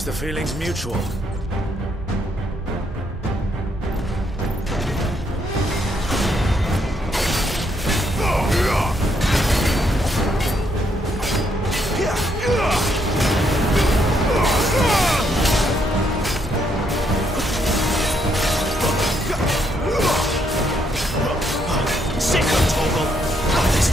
Seems the feeling's mutual.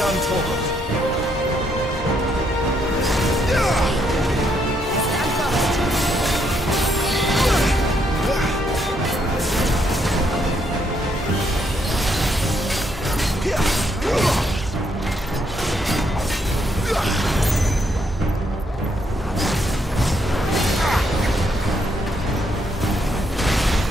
Done, Torgal.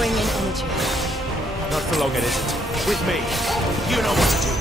Drawing in energy. Not for long, it isn't. With me. You know what to do.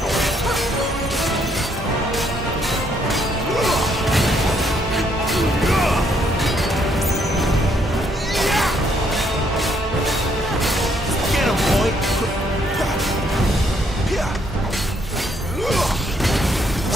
Get him, boy.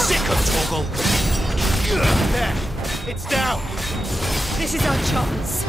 Sick of Torgal. There. It's down. This is our chance.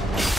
people.